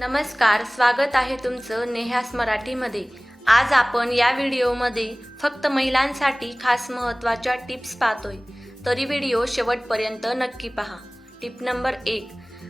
नमस्कार स्वागत आहे तुमचं नेहास मराठीमध्ये. आज आपण या व्हिडिओमध्ये फक्त महिलांसाठी खास महत्त्वाच्या टिप्स पाहतोय. तरी व्हिडिओ शेवटपर्यंत नक्की पहा. टिप नंबर एक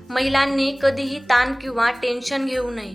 महिलांनी कधीही ताण किंवा टेन्शन घेऊ नये.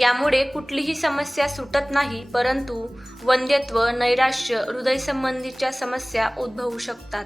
यामुळे कुठलीही समस्या सुटत नाही परंतु वंद्यत्व नैराश्य हृदयसंबंधीच्या समस्या उद्भवू शकतात.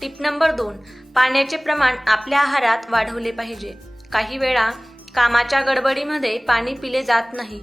टिप नंबर दोन पाण्याचे प्रमाण आपल्या आहारात वाढवले पाहिजे. काही वेळा कामाच्या गडबडीमध्ये पाणी पिले जात नाही.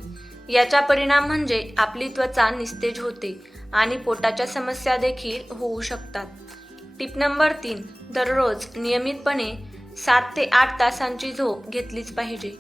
याचा परिणाम म्हणजे आपली त्वचा निस्तेज होते आणि पोटाच्या समस्या देखील होऊ शकतात. टिप नंबर तीन दररोज नियमितपणे सात ते आठ तासांची झोप घेतलीच पाहिजे.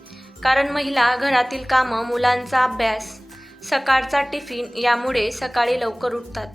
कारण महिला घरातील कामं मुलांचा अभ्यास सकाळचा टिफिन यामुळे सकाळी लवकर उठतात.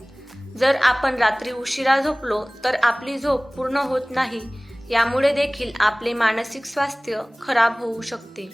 जर आपण रात्री उशिरा झोपलो तर आपली झोप पूर्ण होत नाही. यामुळे देखील आपले मानसिक स्वास्थ्य खराब होऊ शकते.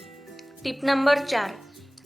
टिप नंबर चार.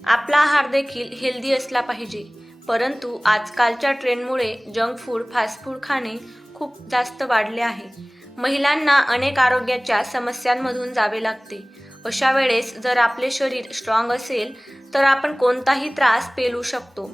आपला आहार देखील हेल्दी असला पाहिजे. परंतु आजकालच्या ट्रेंडमुळे जंक फूड फास्ट फूड खाणे खूप जास्त वाढले आहे. महिलांना अनेक आरोग्याच्या समस्यांमधून जावे लागते. अशा वेळेस जर आपले शरीर स्ट्रॉंग असेल तर आपण कोणताही त्रास पेलू शकतो.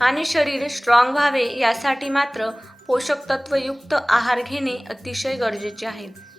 आणि शरीर स्ट्रॉंग व्हावे यासाठी मात्र पोषक तत्वयुक्त आहार घेणे अतिशय गरजेचे आहे.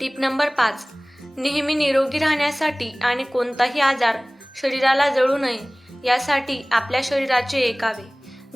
टिप नंबर पाच. नेहमी निरोगी राहण्यासाठी आणि कोणताही आजार शरीराला जळू नये यासाठी आपल्या शरीराचे ऐकावे.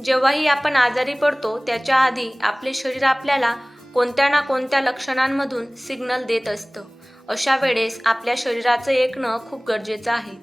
जेव्हाही आपण आजारी पडतो त्याच्या आधी आपले शरीर आपल्याला कोणत्या ना कोणत्या लक्षणांमधून सिग्नल देत असतं. अशा वेळेस आपल्या शरीराचं ऐकणं खूप गरजेचं आहे.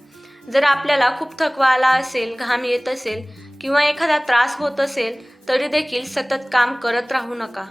जर आपल्याला खूप थकवा आला असेल घाम येत असेल किंवा एखादा त्रास होत असेल तरी देखील सतत काम करत राहू नका.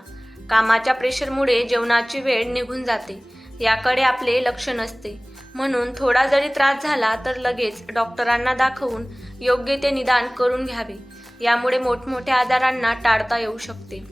कामाच्या प्रेशरमुळे जेवणाची वेळ निघून जाते. याकडे आपले लक्ष नसते. म्हणून थोडा जरी त्रास झाला तर लगेच डॉक्टरांना दाखवून योग्य ते निदान करून घ्यावे. यामुळे मोठमोठ्या आजारांना टाळता येऊ शकते.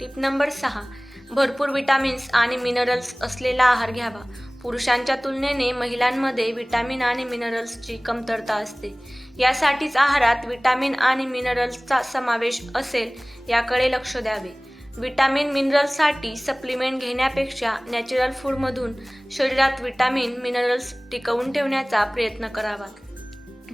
टिप नंबर सहा. भरपूर विटामिन्स आणि मिनरल्स असलेला आहार घ्यावा. पुरुषांच्या तुलनेने महिलांमध्ये विटामिन आणि मिनरल्सची कमतरता असते. यासाठीच आहारात विटामिन आणि मिनरल्सचा समावेश असेल याकडे लक्ष द्यावे. विटामिन मिनरल्ससाठी सप्लिमेंट घेण्यापेक्षा नॅचरल फूडमधून शरीरात विटामिन मिनरल्स टिकवून ठेवण्याचा प्रयत्न करावा.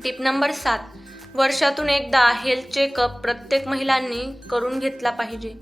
टिप नंबर सात. वर्षातून एकदा हेल्थ चेकअप प्रत्येक महिलांनी करून घेतला पाहिजे.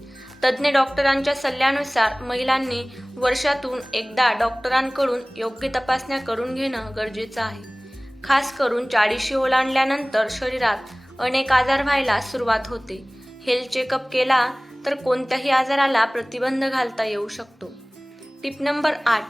तज्ज्ञ डॉक्टरांच्या सल्ल्यानुसार महिलांनी वर्षातून एकदा डॉक्टरांकडून योग्य तपासण्या करून घेणं गरजेचं आहे. खास करून चाळीशी ओलांडल्यानंतर शरीरात अनेक आजार व्हायला सुरुवात होते. हेल्थ चेकअप केला तर कोणत्याही आजाराला प्रतिबंध घालता येऊ शकतो. टिप नंबर आठ.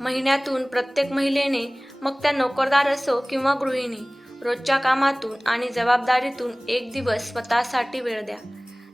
महिन्यातून प्रत्येक महिलेने मग त्या नोकरदार असो किंवा गृहिणी रोजच्या कामातून आणि जबाबदारीतून एक दिवस स्वतःसाठी वेळ द्या.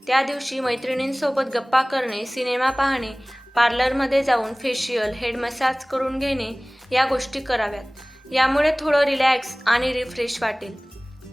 त्या दिवशी मैत्रिणींसोबत गप्पा करणे सिनेमा पाहणे पार्लरमध्ये जाऊन फेशियल हेड मसाज करून घेणे या गोष्टी कराव्यात. यामुळे थोडं रिलॅक्स आणि रिफ्रेश वाटेल.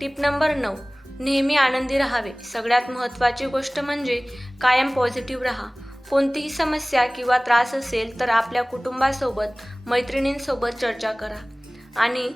टिप नंबर नऊ. नेहमी आनंदी राहावे. सगळ्यात महत्त्वाची गोष्ट म्हणजे कायम पॉझिटिव्ह राहा. कोणतीही समस्या किंवा त्रास असेल तर आपल्या कुटुंबासोबत मैत्रिणींसोबत चर्चा करा आणि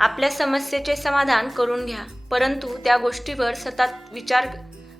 आपल्या समस्येचे समाधान करून घ्या. परंतु त्या गोष्टीवर सतत विचार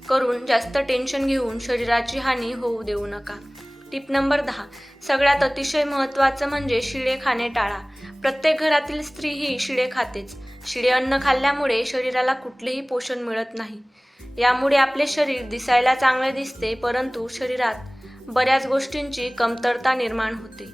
करून जास्त टेन्शन घेऊन शरीराची हानी होऊ देऊ नका. टिप नंबर दहा. सगळ्यात अतिशय महत्त्वाचं म्हणजे शिळे खाणे टाळा. प्रत्येक घरातील स्त्री ही शिळे खातेच. शिळे अन्न खाल्ल्यामुळे शरीराला कुठलेही पोषण मिळत नाही. यामुळे आपले शरीर दिसायला चांगले दिसते परंतु शरीरात बऱ्याच गोष्टींची कमतरता निर्माण होते.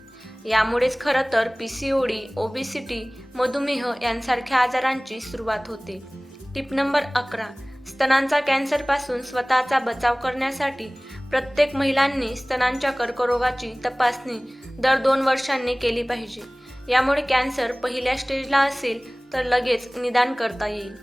यामुळेच खरं तर पी सी ओडी ओबिसिटी मधुमेह यांसारख्या आजारांची सुरुवात होते. टिप नंबर अकरा. स्तनांचा कॅन्सरपासून स्वतःचा बचाव करण्यासाठी प्रत्येक महिलांनी स्तनांच्या कर्करोगाची तपासणी दर दोन वर्षांनी केली पाहिजे. यामुळे कॅन्सर पहिल्या स्टेजला असेल तर लगेच निदान करता येईल.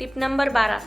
टिप नंबर बारा.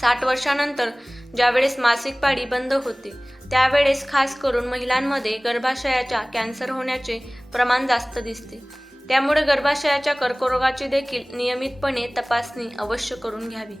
साठ वर्षानंतर ज्यावेळेस मासिक पाळी बंद होते त्यावेळेस खास करून महिलांमध्ये गर्भाशयाच्या कॅन्सर होण्याचे प्रमाण जास्त दिसते. त्यामुळे गर्भाशयाच्या कर्करोगाची देखील नियमितपणे तपासणी अवश्य करून घ्यावी.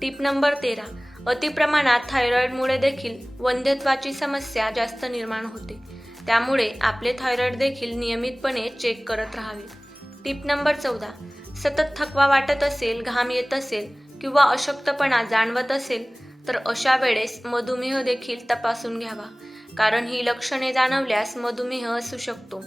टिप नंबर तेरा. अतिप्रमाणात थायरॉईडमुळे देखील वंध्यत्वाची समस्या जास्त निर्माण होते. त्यामुळे आपले थायरॉईड देखील नियमितपणे चेक करत राहावे. टिप नंबर चौदा. सतत थकवा वाटत असेल घाम येत असेल किंवा अशक्तपणा जाणवत असेल तर अशा वेळेस मधुमेह देखील तपासून घ्यावा. कारण ही लक्षणे जाणवल्यास मधुमेह असू शकतो.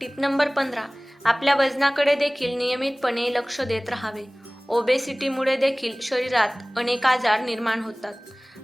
टिप नंबर पंधरा. आपल्या वजनाकडे देखील नियमितपणे लक्ष देत राहावे. ओबेसिटीमुळे देखील शरीरात अनेक आजार निर्माण होतात.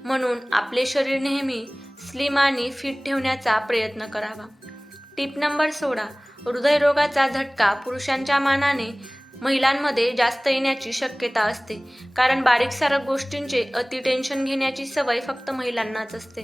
म्हणून आपले शरीर नेहमी स्लिम आणि फिट ठेवण्याचा प्रयत्न करावा. टिप नंबर सोळा. हृदयरोगाचा झटका पुरुषांच्या मानाने महिलांमध्ये जास्त येण्याची शक्यता असते. कारण बारीक सारक गोष्टींचे अति टेन्शन घेण्याची सवय फक्त महिलांनाच असते.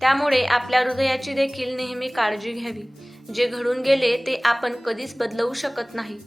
त्यामुळे आपल्या हृदयाची देखील नेहमी काळजी घ्यावी. जे घडून गेले ते आपण कधीच बदलवू शकत नाही.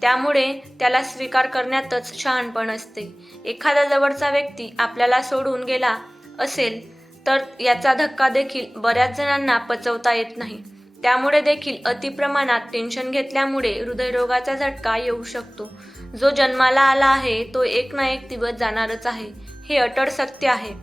त्यामुळे त्याला स्वीकार करण्यातच शहाणपण असते. एखादा जवळचा व्यक्ती आपल्याला सोडून गेला असेल तर याचा धक्का देखील बऱ्याच जणांना पचवता येत नाही. त्यामुळे देखील अतिप्रमाणात टेन्शन घेतल्यामुळे हृदयरोगाचा झटका येऊ शकतो. जो जन्माला आला आहे तो एक ना एक दिवस जाणारच आहे. हे अटळ सत्य आहे.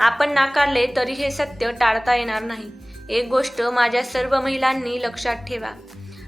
आपण नाकारले तरी हे सत्य टाळता येणार नाही. एक गोष्ट माझ्या सर्व महिलांनी लक्षात ठेवा.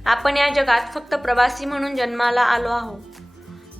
आपण या जगात फक्त प्रवासी म्हणून जन्माला आलो आहोत.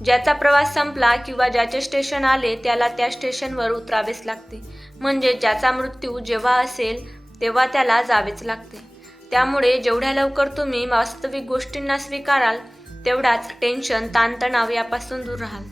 ज्याचा प्रवास संपला किंवा ज्याचे स्टेशन आले त्याला त्या स्टेशनवर उतरावेच लागते. म्हणजे ज्याचा मृत्यू जेव्हा असेल तेव्हा त्याला जावेच लागते. त्यामुळे जेवढ्या लवकर तुम्ही वास्तविक गोष्टींना स्वीकाराल तेवढाच टेन्शन ताणतणाव यापासून दूर राहाल.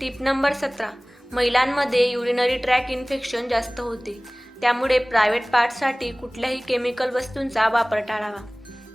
टिप नंबर सतरा. महिलांमध्ये युरिनरी ट्रॅक इन्फेक्शन जास्त होते. त्यामुळे प्रायव्हेट पार्टसाठी कुठल्याही केमिकल वस्तूंचा वापर टाळावा.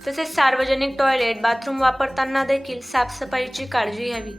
तसेच सार्वजनिक टॉयलेट बाथरूम वापरताना देखील साफसफाईची काळजी घ्यावी.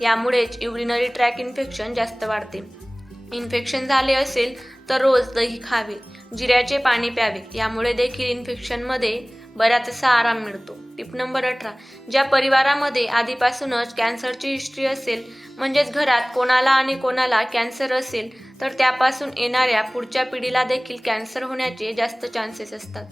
यामुळेच युरिनरी ट्रॅक इन्फेक्शन जास्त वाढते. इन्फेक्शन झाले असेल तर रोज दही खावे जिऱ्याचे पाणी प्यावे. यामुळे देखील इन्फेक्शनमध्ये बराचसा आराम मिळतो. टिप नंबर अठरा. ज्या परिवारामध्ये आधीपासूनच कॅन्सरची हिस्ट्री असेल म्हणजेच घरात कोणाला आणि कोणाला कॅन्सर असेल तर त्यापासून येणाऱ्या पुढच्या पिढीला देखील कॅन्सर होण्याचे जास्त चान्सेस असतात.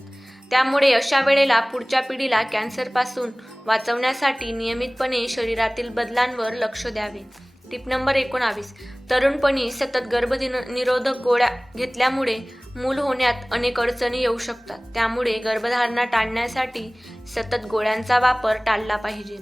त्यामुळे अशा वेळेला पुढच्या पिढीला कॅन्सरपासून वाचवण्यासाठी नियमितपणे शरीरातील बदलांवर लक्ष द्यावे. टिप नंबर एकोणावीस. तरुणपणी सतत गर्भदिन निरोधक गोळ्या घेतल्यामुळे मूल होण्यात अनेक अडचणी येऊ शकतात. त्यामुळे गर्भधारणा टाळण्यासाठी सतत गोळ्यांचा वापर टाळला पाहिजे.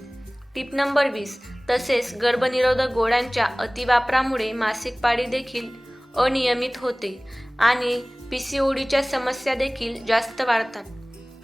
टिप नंबर वीस. तसेच गर्भनिरोधक गोळ्यांच्या अतिवापरामुळे मासिक पाळी देखील अनियमित होते आणि पी सी ओडीच्या समस्या देखील जास्त वाढतात.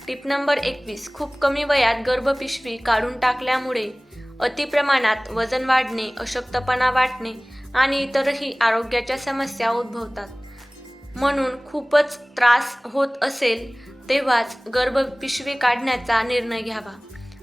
टिप नंबर एकवीस. खूप कमी वयात गर्भपिशवी काढून टाकल्यामुळे अतिप्रमाणात वजन वाढणे अशक्तपणा वाटणे आणि इतरही आरोग्याच्या समस्या उद्भवतात. म्हणून खूपच त्रास होत असेल तेव्हाच गर्भपिशवी काढण्याचा निर्णय घ्यावा.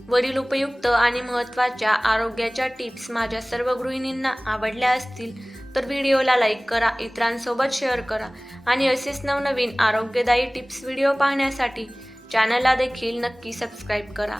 वरील उपयुक्त आणि महत्त्वाच्या आरोग्याच्या टिप्स माझ्या सर्व गृहिणींना आवडल्या असतील तर व्हिडिओला लाईक करा इतरांसोबत शेअर करा आणि असेच नवनवीन आरोग्यदायी टिप्स व्हिडिओ पाहण्यासाठी चॅनलला देखील नक्की सबस्क्राईब करा.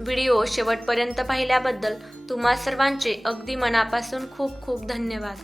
व्हिडिओ शेवटपर्यंत पाहिल्याबद्दल तुम्हा सर्वांचे अगदी मनापासून खूप खूप धन्यवाद.